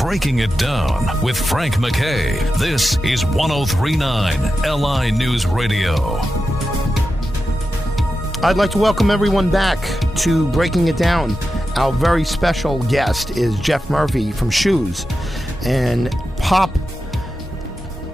Breaking It Down with Frank MacKay. This is 1039 LI News Radio. I'd like to welcome everyone back to Breaking It Down. Our very special guest is Jeff Murphy from Shoes. And pop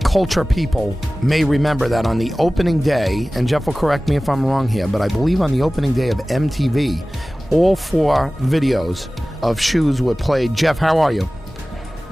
culture people may remember that on the opening day, and Jeff will correct me if I'm wrong here, but I believe on the opening day of MTV, all four videos of Shoes were played. Jeff, how are you?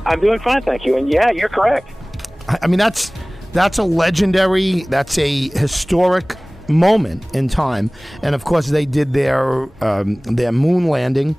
I'm doing fine, thank you. And yeah, you're correct. I I mean, that's that's a legendary, that's a historic moment in time. And of course, they did their um, their moon landing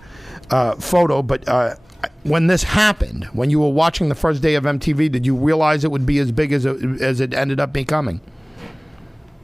uh, photo. But uh, when this happened, when you were watching the first day of MTV, did you realize it would be as big as it, as it ended up becoming?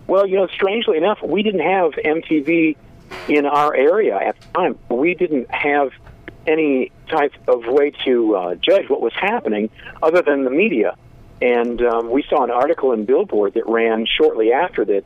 Well, you know, strangely enough, we didn't have MTV in our area at the time. We didn't have any type of way to uh, judge what was happening other than the media. And um, we saw an article in Billboard that ran shortly after that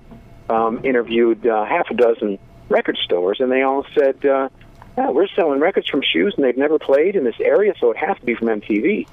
um, interviewed uh, half a dozen record stores, and they all said, uh, yeah, we're selling records from shoes, and they've never played in this area, so it has to be from MTV.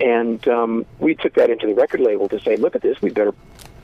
And um, we took that into the record label to say, look at this, we better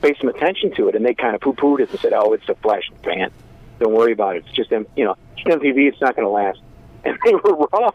pay some attention to it. And they kind of poo-pooed it and said, oh, it's a flash in the pan. Don't worry about it. It's just, you know, MTV. It's not going to last. And they were wrong.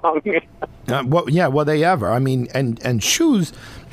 Uh, well, yeah, were they ever? I mean, and and shoes.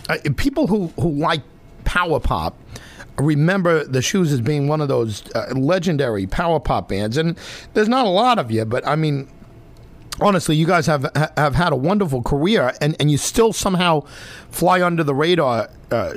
Uh, people who who like power pop remember the shoes as being one of those uh, legendary power pop bands, and there's not a lot of you, but I mean. Honestly, you guys have have had a wonderful career, and, and you still somehow fly under the radar uh,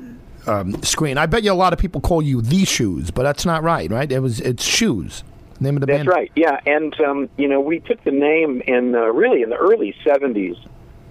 um, screen. I bet you a lot of people call you the shoes, but that's not right, right? It was it's shoes. Name of the That's band. right. Yeah, and um, you know, we took the name in uh, really in the early '70s.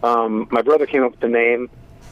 Um, my brother came up with the name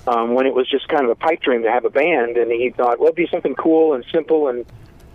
um, when it was just kind of a pipe dream to have a band, and he thought, well, it'd be something cool and simple, and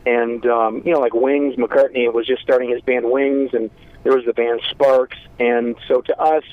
and um, you know, like Wings. McCartney was just starting his band Wings, and there was the band Sparks, and so to us,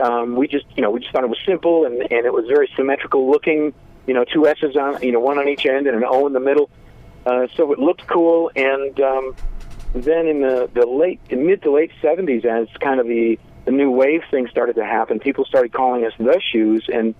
um, we just you know we just thought it was simple, and and it was very symmetrical looking. You know, two S's on you know one on each end and an O in the middle. Uh, so it looked cool, and um, then in the the late in mid to late seventies, as kind of the the new wave thing started to happen, people started calling us the shoes, and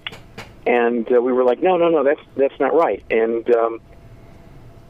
and uh, we were like, no, no, no, that's that's not right. And um,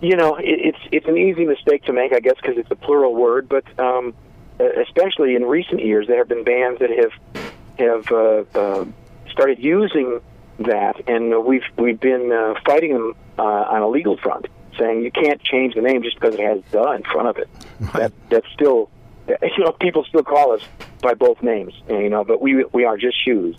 you know, it, it's it's an easy mistake to make, I guess, because it's a plural word. But um, especially in recent years, there have been bands that have have uh, uh, started using that, and we've we've been uh, fighting them uh, on a legal front, saying you can't change the name just because it has "the" in front of it. That that's still, you know, people still call us by both names, you know, but we we are just shoes.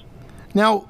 Now,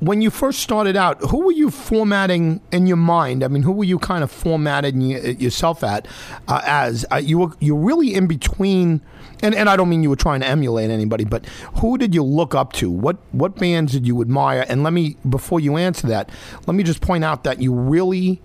when you first started out, who were you formatting in your mind? I mean, who were you kind of formatting yourself at uh, as? Uh, you were you were really in between, and, and I don't mean you were trying to emulate anybody, but who did you look up to? What what bands did you admire? And let me before you answer that, let me just point out that you really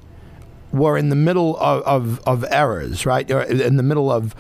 were in the middle of, of, of errors, right? In the middle of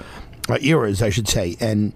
uh, eras, I should say, and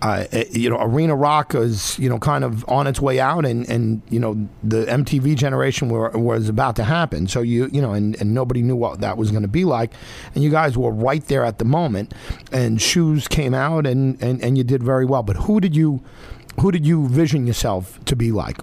uh, eh, you know, arena rock is you know kind of on its way out, and, and you know the MTV generation were, was about to happen. So you you know, and, and nobody knew what that was going to be like, and you guys were right there at the moment. And shoes came out, and, and, and you did very well. But who did you who did you vision yourself to be like?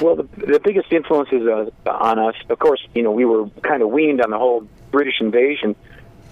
Well, the, the biggest influences uh, on us, of course, you know, we were kind of weaned on the whole British invasion.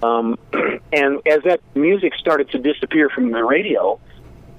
Um, and as that music started to disappear from the radio,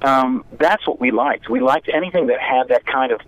um, that's what we liked. We liked anything that had that kind of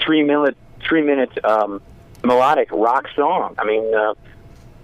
three minute, three minute um, melodic rock song. I mean, uh,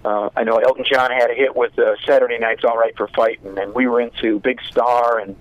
uh, I know Elton John had a hit with uh, "Saturday Night's All Right for Fighting," and we were into Big Star and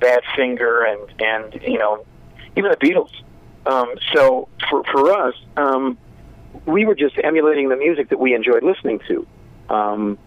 Badfinger, and and you know, even the Beatles. Um, so for for us, um, we were just emulating the music that we enjoyed listening to. Um,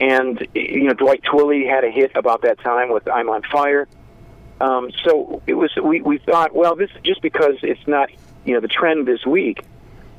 and you know, Dwight Twilley had a hit about that time with "I'm on Fire." Um, so it was. We we thought, well, this just because it's not you know the trend this week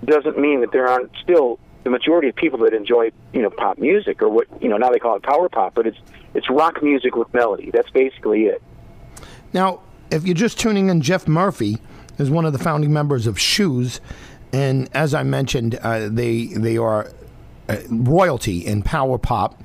doesn't mean that there aren't still the majority of people that enjoy you know pop music or what you know now they call it power pop, but it's it's rock music with melody. That's basically it. Now, if you're just tuning in, Jeff Murphy is one of the founding members of Shoes, and as I mentioned, uh, they they are uh, royalty in power pop.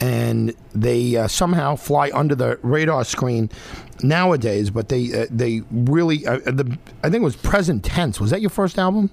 and they uh, somehow fly under the radar screen nowadays. But they uh, they really uh, the I think it was Present Tense. Was that your first album?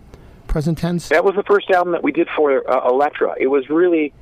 Present Tense. That was the first album that we did for uh, Elektra. It was really,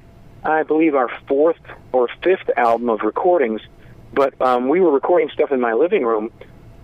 I believe, our fourth or fifth album of recordings. But um, we were recording stuff in my living room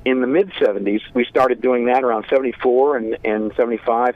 in the mid 70s. We started doing that around 74 and, and 75.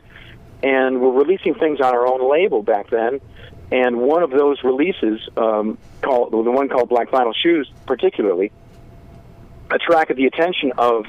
And we're releasing things on our own label back then. And one of those releases, um, called the one called Black Vinyl Shoes, particularly, attracted the attention of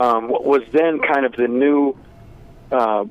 um, what was then kind of the new uh,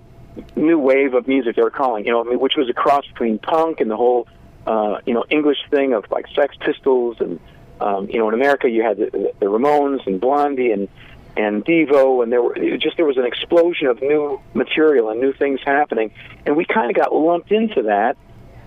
new wave of music they were calling, you know, I mean, which was a cross between punk and the whole, uh, you know, English thing of like Sex Pistols and, um, you know, in America you had the, the Ramones and Blondie and and Devo, and there were just there was an explosion of new material and new things happening, and we kind of got lumped into that,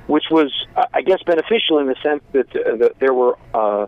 which was, I guess, beneficial in the sense that, uh, that there were. Uh,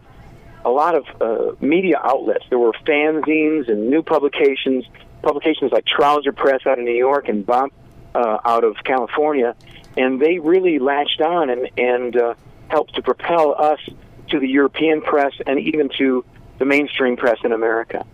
a lot of uh, media outlets. There were fanzines and new publications publications like Trouser Press out of New York and Bomp uh, out of California, and they really latched on and and uh, helped to propel us to the European press and even to the mainstream press in America.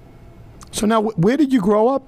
So now, where did you grow up?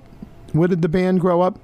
Where did the band grow up?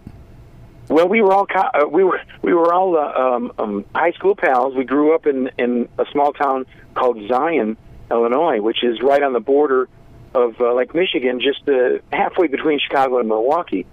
Well, we were all uh, we were we were all uh, um, um, high school pals. We grew up in in a small town called Zion, Illinois, which is right on the border of uh, Lake Michigan, just uh, halfway between Chicago and Milwaukee.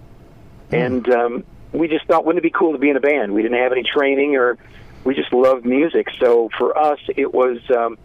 Mm. And um, we just thought, wouldn't it be cool to be in a band? We didn't have any training, or we just loved music. So for us, it was um,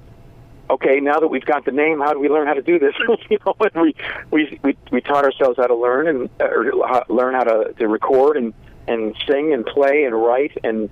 okay. Now that we've got the name, how do we learn how to do this? you know, and we, we we we taught ourselves how to learn and uh, learn how to, to record and and sing and play and write and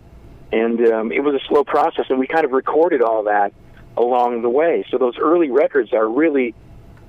and um, it was a slow process, and we kind of recorded all that along the way. So those early records are really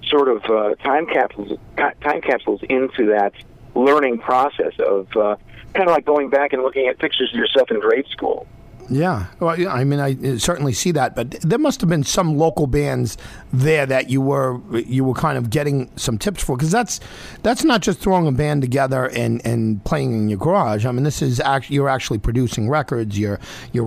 sort of uh, time capsules time capsules into that learning process of uh, kind of like going back and looking at pictures of yourself in grade school. Yeah, well, I mean, I certainly see that, but there must have been some local bands there that you were you were kind of getting some tips for because that's that's not just throwing a band together and, and playing in your garage. I mean, this is actually you're actually producing records, you're you're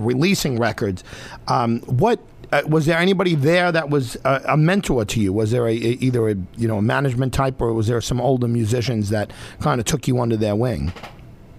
releasing records. Um, what uh, was there anybody there that was a, a mentor to you? Was there a, a, either a you know a management type, or was there some older musicians that kind of took you under their wing?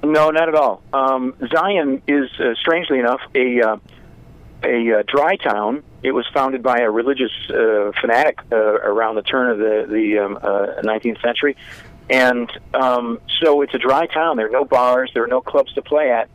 No, not at all. Um, Zion is uh, strangely enough a uh, a uh, dry town. It was founded by a religious uh, fanatic uh, around the turn of the the um, uh, 19th century, and um, so it's a dry town. There are no bars. There are no clubs to play at.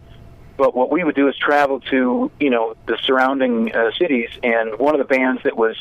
But what we would do is travel to, you know, the surrounding uh, cities, and one of the bands that was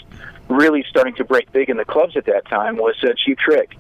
really starting to break big in the clubs at that time was uh, Cheap Trick.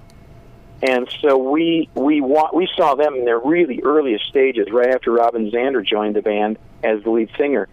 And so we we wa- we saw them in their really earliest stages, right after Robin Zander joined the band as the lead singer,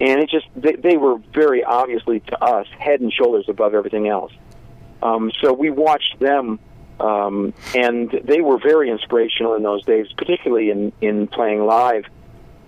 and it just they, they were very obviously to us head and shoulders above everything else. Um, so we watched them, um, and they were very inspirational in those days, particularly in in playing live.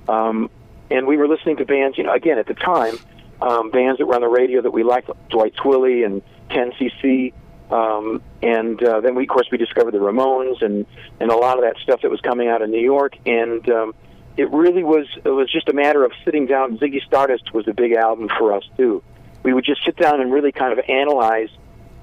Um, and we were listening to bands, you know, again at the time, um, bands that were on the radio that we liked, Dwight Twilley and 10cc. Um, and uh, then we, of course, we discovered the Ramones and and a lot of that stuff that was coming out of New York. And um, it really was it was just a matter of sitting down. Ziggy Stardust was a big album for us too. We would just sit down and really kind of analyze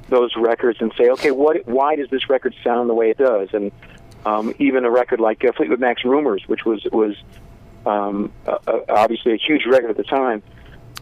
those records and say, okay, what why does this record sound the way it does? And um, even a record like uh, Fleetwood Mac's Rumors, which was was um, uh, obviously a huge record at the time.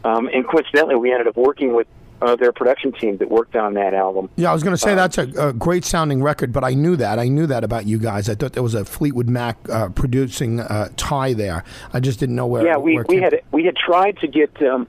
Um, and coincidentally, we ended up working with uh, their production team that worked on that album. Yeah, I was going to say uh, that's a, a, great sounding record, but I knew that. I knew that about you guys. I thought there was a Fleetwood Mac uh, producing uh, tie there. I just didn't know where. Yeah, we, where we had we had tried to get um,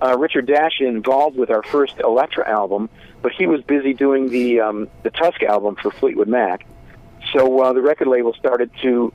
uh, Richard Dashut involved with our first Elektra album, but he was busy doing the um, the Tusk album for Fleetwood Mac. So uh, the record label started to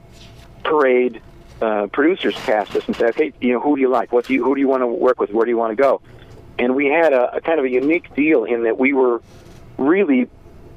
parade uh, producers past us and said, "Hey, you know, who do you like? What do you who do you want to work with? Where do you want to go?" And we had a, a kind of a unique deal in that we were really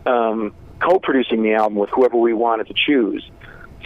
um, co-producing the album with whoever we wanted to choose.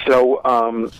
So um,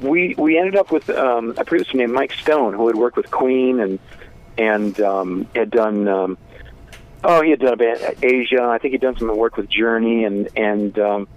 we we ended up with um, a producer named Mike Stone who had worked with Queen and and um, had done. Um, Oh, he had done a band Asia. I think he'd done some work with Journey, and and um,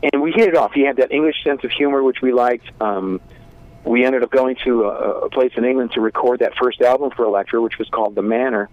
and we hit it off. He had that English sense of humor, which we liked. Um, we ended up going to a, a place in England to record that first album for Elektra, which was called The Manor,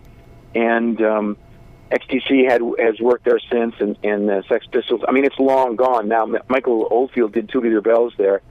and um, XTC had has worked there since, and, and uh, Sex Pistols. I mean, it's long gone now. Michael Oldfield did Two Tubular Bells there,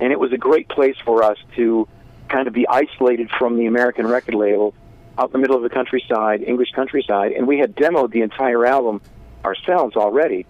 and it was a great place for us to kind of be isolated from the American record label, out in the middle of the countryside, English countryside, and we had demoed the entire album ourselves already.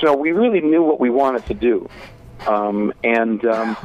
So we really knew what we wanted to do, um, and um,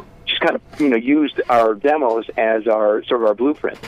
kind of you know used our demos as our sort of our blueprint.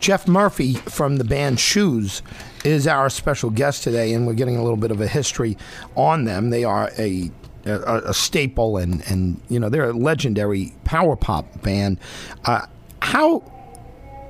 Jeff Murphy from the band Shoes is our special guest today, and we're getting a little bit of a history on them. They are a a, a staple, and and you know they're a legendary power pop band. Uh, how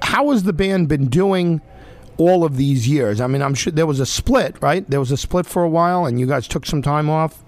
how has the band been doing? all of these years. I mean, I'm sure there was a split, right? There was a split for a while, and you guys took some time off.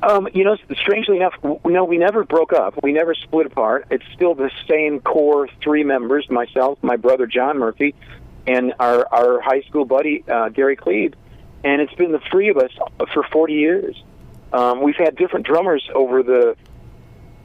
Um, you know, strangely enough, no, we never broke up. We never split apart. It's still the same core three members: myself, my brother John Murphy, and our our high school buddy uh, Gary Klebe. And it's been the three of us for 40 years. Um, we've had different drummers over the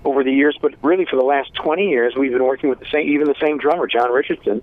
over the years, but really for the last 20 years, we've been working with the same, even the same drummer, John Richardson.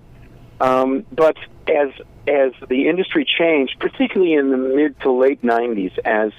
Um, but as as the industry changed, particularly in the mid to late 90s, as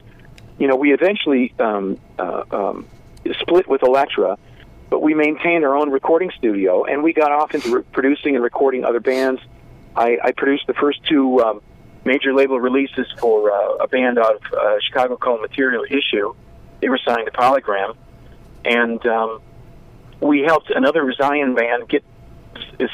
you know, we eventually um, uh, um, split with Elektra, but we maintained our own recording studio, and we got off into re- producing and recording other bands. I, I produced the first two um, major label releases for uh, a band out of uh, Chicago called Material Issue. They were signed to Polygram, and um, we helped another Zion band get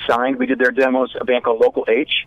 signed. We did their demos, a band called Local H.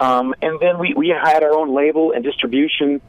Um, and then we, we had our own label and distribution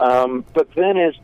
um, but then as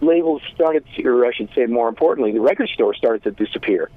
labels started to, or I should say more importantly, the record store started to disappear.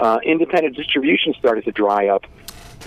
Uh, independent distribution started to dry up.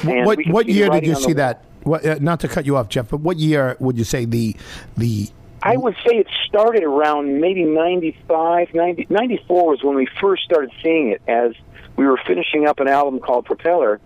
what what year did you see that? What, uh, not to cut you off, Jeff, but what year would you say the the I would say it started around maybe 95, 90, 94 was when we first started seeing it as we were finishing up an album called Propeller.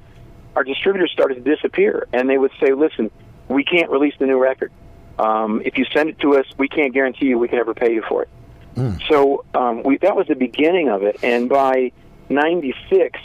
Our distributors started to disappear, and they would say, listen, we can't release the new record. Um, if you send it to us, we can't guarantee you we can ever pay you for it. Mm. So um, we, that was the beginning of it. And by 96,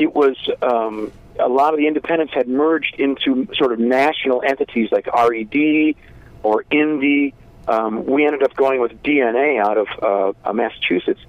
it was um, a lot of the independents had merged into sort of national entities like RED or Indie. Um, we ended up going with DNA out of uh, Massachusetts.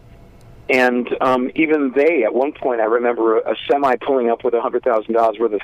And um, even they, at one point, I remember a, a semi pulling up with $100,000 worth of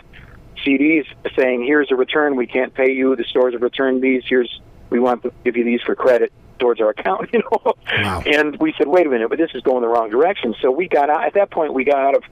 CDs saying, "Here's a return. We can't pay you. The stores have returned these. Here's we want to give you these for credit towards our account." You know, wow. and we said, "Wait a minute, but this is going the wrong direction." So we got out. At that point, we got out of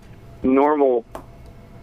normal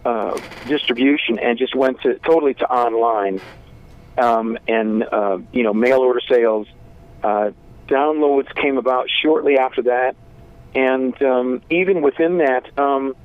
uh, distribution and just went to totally to online, um, and uh, you know, mail order sales. Uh, downloads came about shortly after that, and um, even within that, um,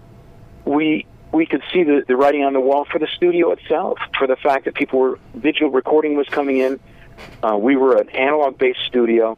we we could see the, the writing on the wall for the studio itself, for the fact that people were digital recording was coming in. Uh, we were an analog based studio,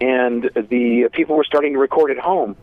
and the people were starting to record at home,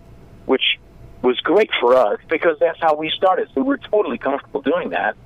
which was great for us because that's how we started. So we were totally comfortable doing that.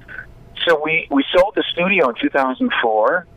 So we, we sold the studio in 2004,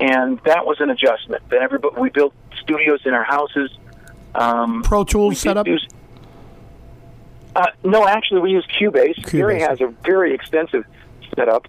and that was an adjustment. Then everybody we built studios in our houses. Um, Pro Tools setup. Use, uh, no, actually, we use Cubase. Cubase. Gary has a very extensive setup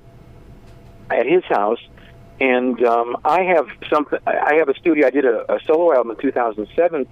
at his house, and um, I have something. I have a studio. I did a, a solo album in 2007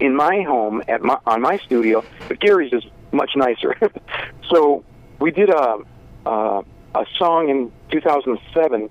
in my home at my, on my studio, but Gary's is much nicer. so we did a, a a song in 2007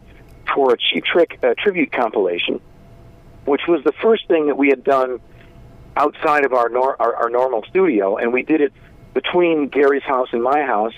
for a Cheap Trick uh, tribute compilation, which was the first thing that we had done outside of our, nor- our, our normal studio, and we did it between Gary's house and my house.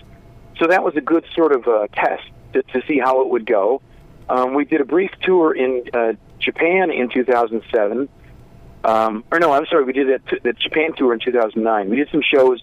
So that was a good sort of uh, test to, to see how it would go. Um, we did a brief tour in uh, Japan in 2007. Um, or no, I'm sorry, we did the, the Japan tour in 2009. We did some shows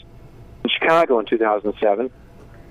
in Chicago in 2007,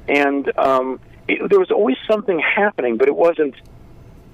and um, it, there was always something happening, but it wasn't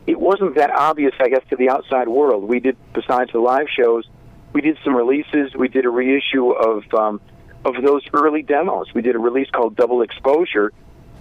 it wasn't that obvious, I guess, to the outside world. We did besides the live shows, we did some releases. We did a reissue of um, of those early demos. We did a release called Double Exposure,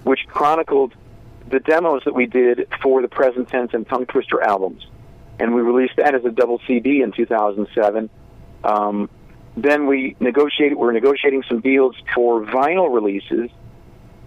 which chronicled the demos that we did for the Present Tense and Tongue Twister albums. And we released that as a double CD in 2007. Um, then we negotiated. We're negotiating some deals for vinyl releases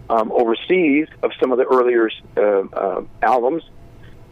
um, overseas of some of the earlier uh, uh, albums,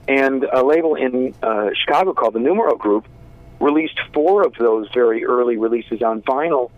and a label in uh, Chicago called the Numero Group released four of those very early releases on vinyl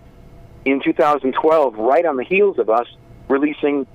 in 2012, right on the heels of us releasing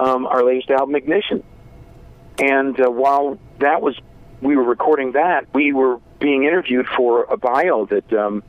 um, our latest album, Ignition. And uh, while that was, we were recording that, we were being interviewed for a bio that um,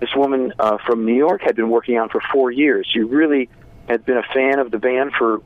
this woman uh, from New York had been working on for four years. She really had been a fan of the band for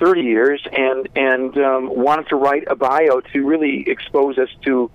30 years and and um, wanted to write a bio to really expose us to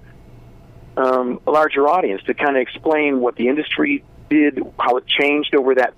um, a larger audience to kind of explain what the industry did, how it changed over that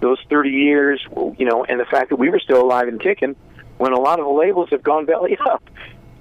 those 30 years, you know, and the fact that we were still alive and kicking when a lot of the labels have gone belly up.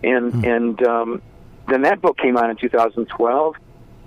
And mm. and um, then that book came out in 2012.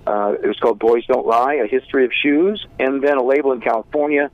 Uh, it was called Boys Don't Lie: A History of Shoes, and then a label in California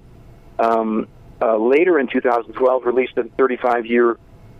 um, uh, later in 2012 released a 35-year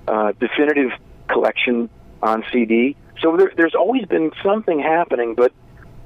uh, definitive collection on CD. So there, there's always been something happening, but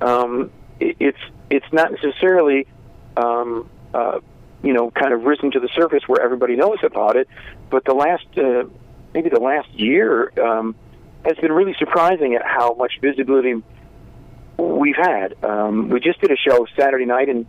um, it's it's not necessarily um, uh, you know kind of risen to the surface where everybody knows about it. But the last uh, maybe the last year um, has been really surprising at how much visibility we've had. Um, we just did a show Saturday night in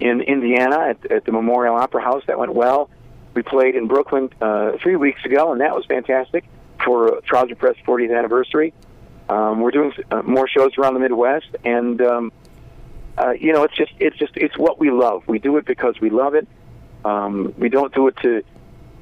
in Indiana at, at the Memorial Opera House. That went well. We played in Brooklyn uh, three weeks ago, and that was fantastic for Trouser Press 40th anniversary. Um, we're doing uh, more shows around the Midwest, and um, uh, you know, it's just it's just it's what we love. We do it because we love it. Um, we don't do it to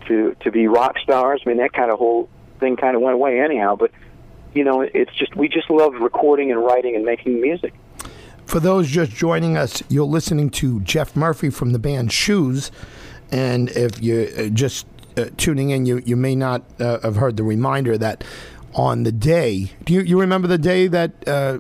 to to be rock stars. I mean, that kind of whole thing kind of went away anyhow. But you know, it's just we just love recording and writing and making music. For those just joining us, you're listening to Jeff Murphy from the band Shoes, and if you're uh, just uh, tuning in, you you may not uh, have heard the reminder that on the day. Do you, you remember the day that uh,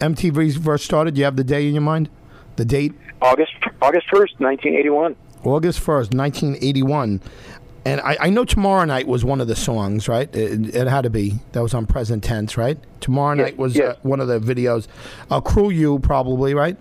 MTV first started? Do you have the day in your mind? The date? August August first, nineteen eighty one. August first, nineteen eighty one. And I, I, know Tomorrow Night was one of the songs, right? It, it, had to be. That was on present tense, right? Tomorrow yes, Night was yes. uh, one of the videos. Uh, Cruel You, probably, right?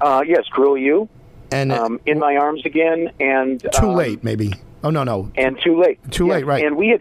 Uh, yes, Cruel You. And um, In My Arms Again, and Too um, Late, maybe. Oh no, no. And Too Late. Too yes. late, right? And we had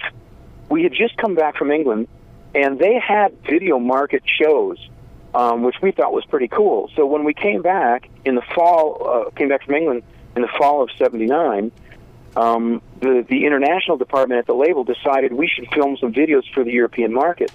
we had just come back from England, and they had video market shows, um, which we thought was pretty cool. So when we came back in the fall, uh, came back from England in the fall of '79, um, the the international department at the label decided we should film some videos for the European market.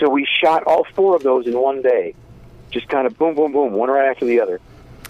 So we shot all four of those in one day, just kind of boom, boom, boom, one right after the other,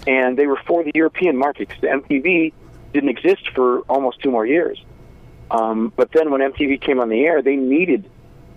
and they were for the European market because MTV didn't exist for almost two more years. Um, but then when MTV came on the air, they needed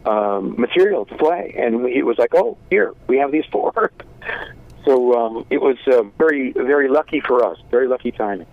um, material to play, and we, it was like, oh, here we have these four. so um, it was uh, very, very lucky for us. Very lucky timing.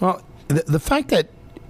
Well, the, the fact that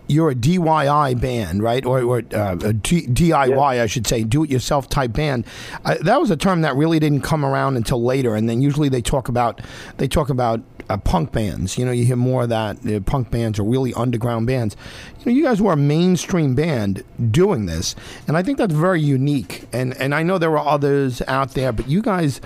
you're a DIY band, right? Or, or uh, DIY, yeah. I should say, do-it-yourself type band. Uh, that was a term that really didn't come around until later. And then usually they talk about they talk about uh, punk bands. You know, you hear more of that. Uh, punk bands or really underground bands. You know, you guys were a mainstream band doing this, and I think that's very unique. And and I know there were others out there, but you guys,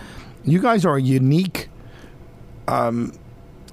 you guys are a unique. Um,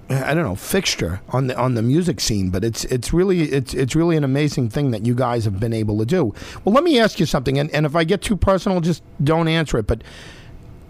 I don't know fixture on the on the music scene, but it's it's really it's it's really an amazing thing that you guys have been able to do. Well, let me ask you something, and, and if I get too personal, just don't answer it. But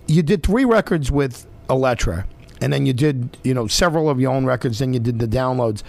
you did three records with Elektra, and then you did you know several of your own records, then you did the downloads.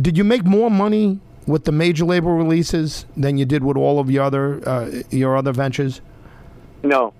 Did you make more money with the major label releases than you did with all of your other uh, your other ventures? No,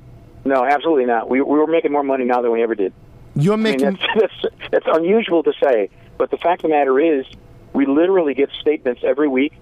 no, absolutely not. We we were making more money now than we ever did. You're making. I mean, that's, that's, that's unusual to say, but the fact of the matter is, we literally get statements every week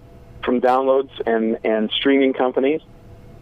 from downloads and, and streaming companies.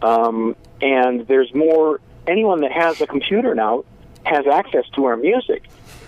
Um, and there's more, anyone that has a computer now has access to our music.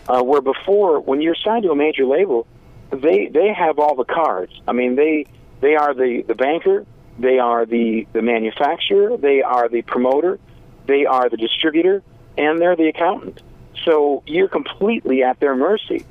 Uh, where before, when you're signed to a major label, they, they have all the cards. I mean, they, they are the, the banker, they are the, the manufacturer, they are the promoter, they are the distributor, and they're the accountant. So you're completely at their mercy.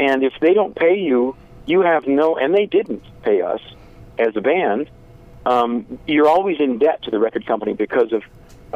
And if they don't pay you, you have no, and they didn't pay us as a band. Um, you're always in debt to the record company because of,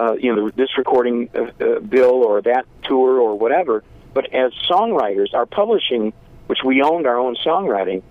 uh, you know, this recording uh, uh, bill or that tour or whatever. But as songwriters, our publishing, which we owned our own songwriting,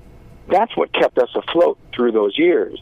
that's what kept us afloat through those years.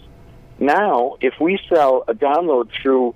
Now, if we sell a download through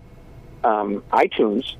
um, iTunes,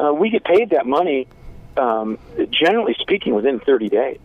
uh, we get paid that money, um, generally speaking, within 30 days.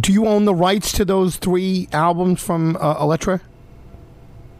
Do you own the rights to those three albums from uh, Elektra?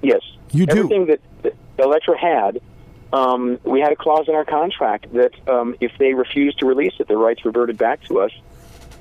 Yes. You do? Everything that, that Elektra had, um, we had a clause in our contract that um, if they refused to release it, the rights reverted back to us.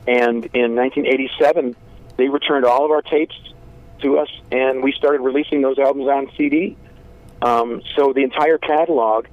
And in 1987, they returned all of our tapes to us, and we started releasing those albums on CD. Um, so the entire catalog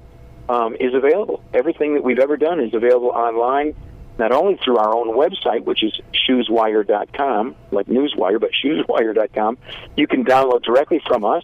um, is available. Everything that we've ever done is available online, not only through our own website, which is shoeswire.com, like Newswire, but shoeswire.com. You can download directly from us,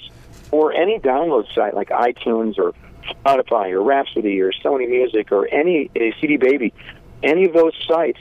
or any download site like iTunes or Spotify or Rhapsody or Sony Music or any uh, CD Baby. Any of those sites,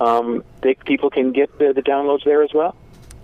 um, they, people can get the, the downloads there as well.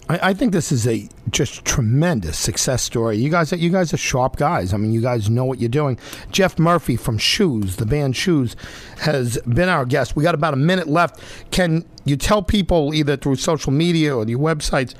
I, I think this is a just tremendous success story. You guys, you guys are sharp guys. I mean, you guys know what you're doing. Jeff Murphy from Shoes, the band Shoes, has been our guest. We got about a minute left. Can you tell people either through social media or your websites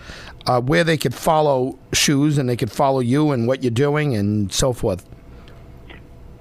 uh, where they could follow Shoes and they could follow you and what you're doing and so forth?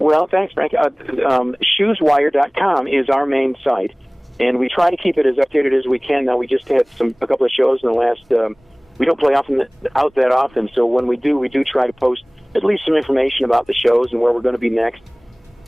Well, thanks, Frank. Uh, um, shoeswire.com is our main site, and we try to keep it as updated as we can. Now, we just had some a couple of shows in the last. Um, we don't play often out that often, so when we do, we do try to post at least some information about the shows and where we're going to be next.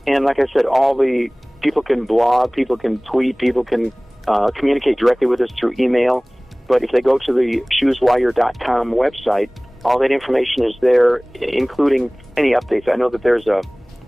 And like I said, all the people can blog, people can tweet, people can uh, communicate directly with us through email. But if they go to the shoeswire.com website, all that information is there, including any updates. I know that there's a,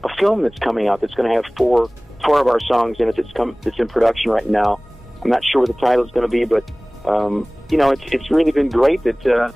a film that's coming out that's going to have four four of our songs in it. That's come that's in production right now. I'm not sure what the title is going to be, but um, you know, it's it's really been great that, uh,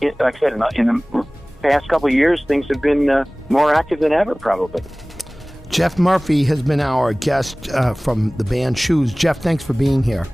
it, like I said, in the, in the past couple of years, things have been uh, more active than ever, probably. Jeff Murphy has been our guest uh, from the band Shoes. Jeff, thanks for being here.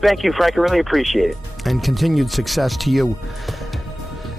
Thank you, Frank. I really appreciate it. And continued success to you.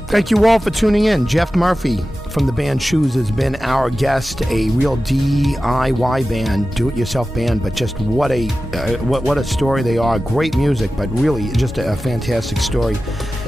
Thank you all for tuning in. Jeff Murphy from the band Shoes has been our guest, a real DIY band, do-it-yourself band, but just what a uh, what what a story they are. Great music, but really just a, a fantastic story.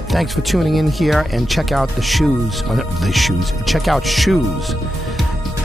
Thanks for tuning in here, and check out the shoes. Uh, the shoes. Check out shoes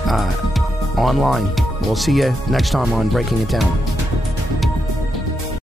uh, online. We'll see you next time on Breaking It Down.